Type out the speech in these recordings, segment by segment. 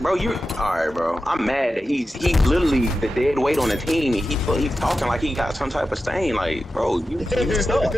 bro, you all right, bro? I'm mad that he's he's literally the dead weight on the team. He he's talking like he got some type of stain. Like, bro, you, you suck.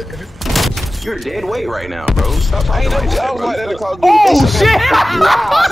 You're dead weight right now, bro. Stop talking like that, bro. Oh shit!